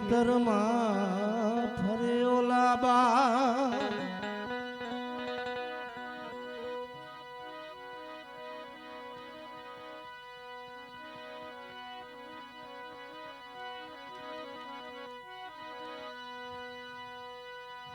ખેતરમાં ફરે ઓલા બા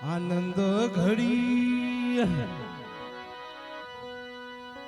આનંદ ઘડી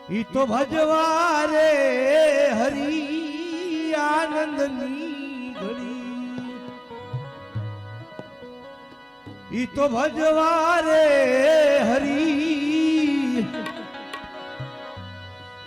ઈ તો ભજવા રે હરી આનંદની ઈ તો ભજવા રે હરી.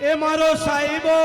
એ મારો સાહેબો,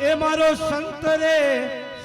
એ મારો સંત રે,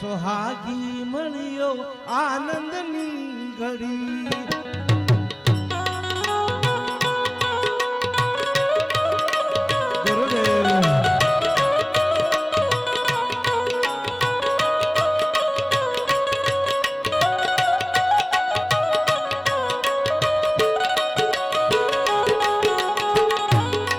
સોહાગી મળ્યો આનંદની ઘડી.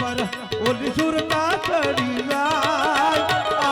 પર ઓલી સુરતા ચડી જાય.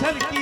tell you.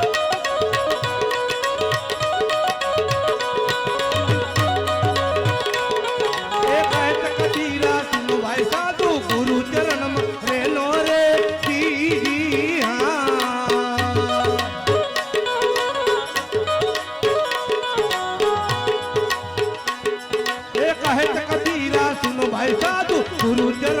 ગુરુજન